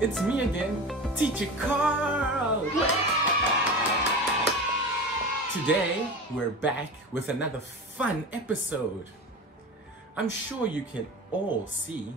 it's me again, Teacher Carl. Today, we're back with another fun episode. I'm sure you can all see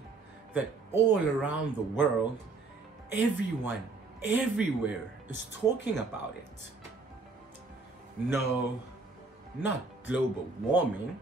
that all around the world, everyone, everywhere is talking about it. No, not global warming.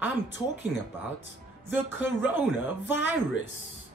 I'm talking about the coronavirus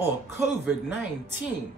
or COVID 19.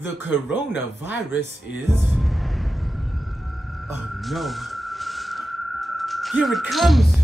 The coronavirus is. Oh no. Here it comes!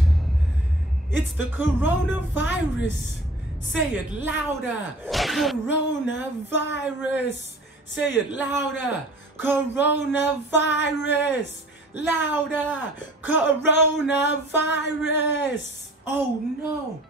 It's the coronavirus! Say it louder! Coronavirus! Say it louder! Coronavirus! Louder! Coronavirus! Oh no!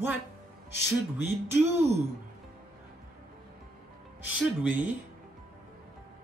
What should we do? Should we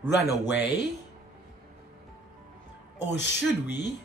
run away? Or should we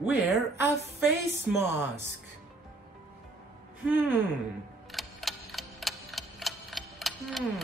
wear a face mask? Hmm. Hmm.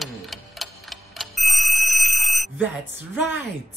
That's right.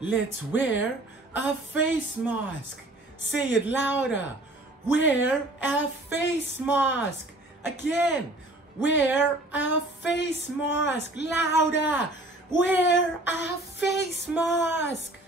Let's wear a face mask. Say it louder. Wear a face mask. Again. Wear a face mask. Louder. Wear a face mask.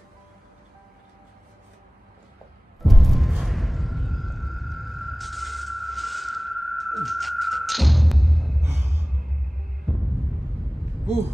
Ooh.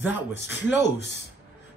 That was close.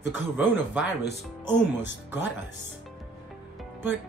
The coronavirus almost got us. But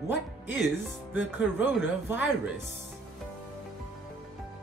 what is the coronavirus?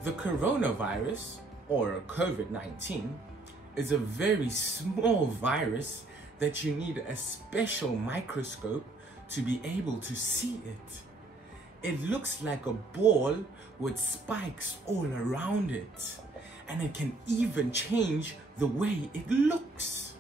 The coronavirus, or COVID 19, is a very small virus that you need a special microscope to be able to see it. It looks like a ball with spikes all around it, and it can even change the way it looks.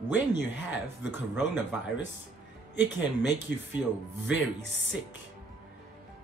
When you have the coronavirus, it can make you feel very sick.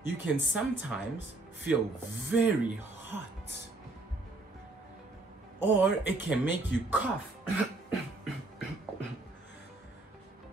You can sometimes feel very hot. Or it can make you cough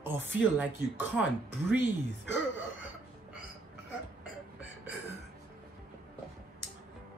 or feel like you can't breathe.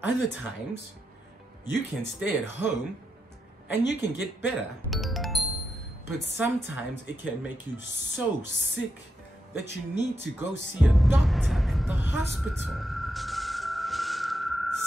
Other times, you can stay at home and you can get better. But sometimes it can make you so sick that you need to go see a doctor at the hospital.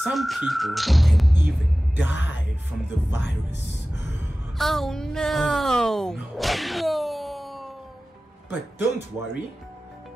Some people can even die from the virus. Oh no! Oh, no. But don't worry,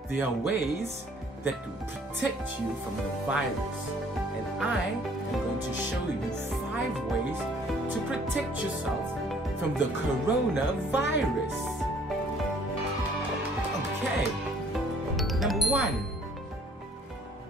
there are ways that will protect you from the virus. And I am going to show you five ways to protect yourself from the coronavirus. Okay, number one,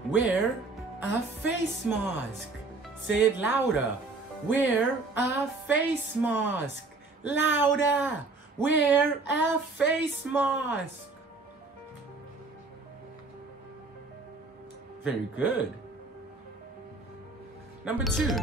wear a face mask. Say it louder. Wear a face mask. Louder. Wear a face mask. Very good. Number two,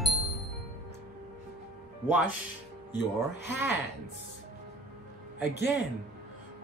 wash your hands. Again,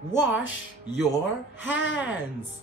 wash your hands.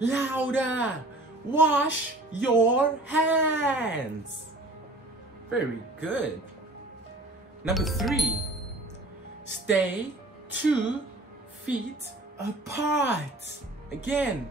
Louder, wash your hands. Very good. Number three, stay two feet apart. Again,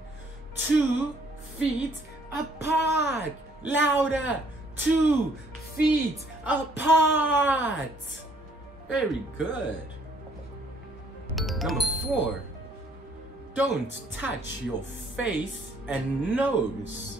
two feet apart. Louder, two feet apart. Very good. Number four, don't touch your face and nose.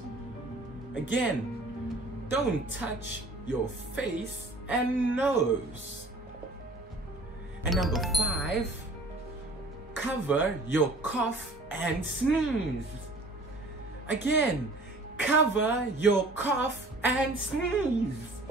Again, don't touch your face and nose. And number five, cover your cough and sneeze. Again, cover your cough and sneeze.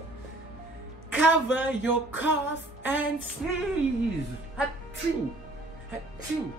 Cover your cough and sneeze. Achoo, achoo,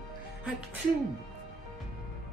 achoo.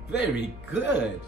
Very good.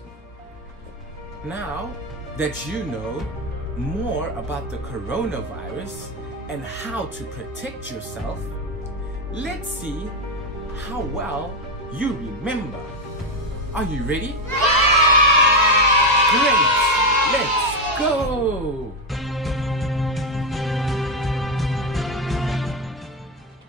Now that you know more about the coronavirus and how to protect yourself, let's see how well you remember. Are you ready? Great! Let's go!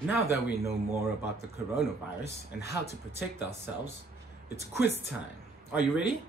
Now that we know more about the coronavirus and how to protect ourselves, it's quiz time. Are you ready?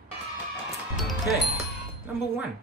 Okay, number one.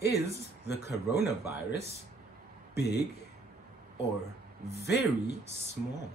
Is the coronavirus big or very small?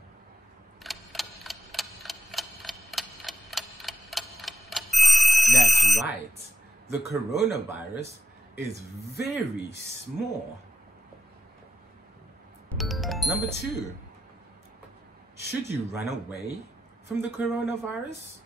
That's right. The coronavirus is very small. Number two, should you run away from the coronavirus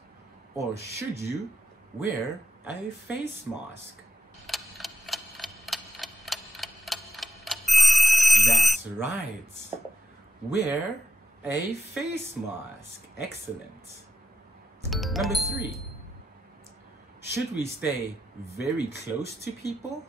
or should you wear a face mask? That's right. Wear a face mask. Excellent. Number three, should we stay very close to people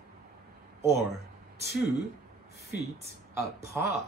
or two feet apart?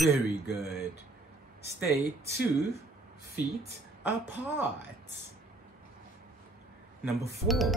Very good. Stay two feet apart. Number four.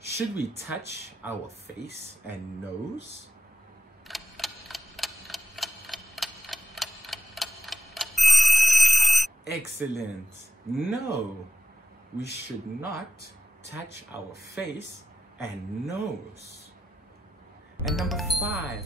Should we touch our face and nose? Excellent. No, we should not touch our face and nose. And number five,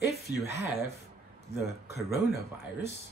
if you have the coronavirus,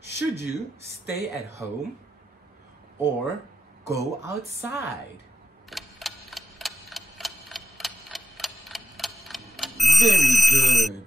should you stay at home or go outside? Very good.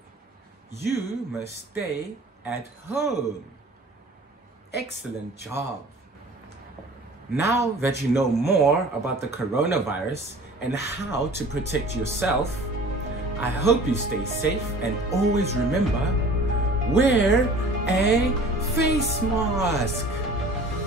You must stay at home. Excellent job. Now that you know more about the coronavirus and how to protect yourself, I hope you stay safe and always remember, wear a face mask,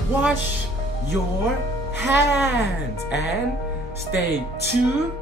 wash your hands and stay two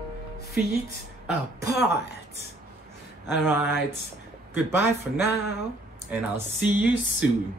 feet apart. All right, goodbye for now and I'll see you soon.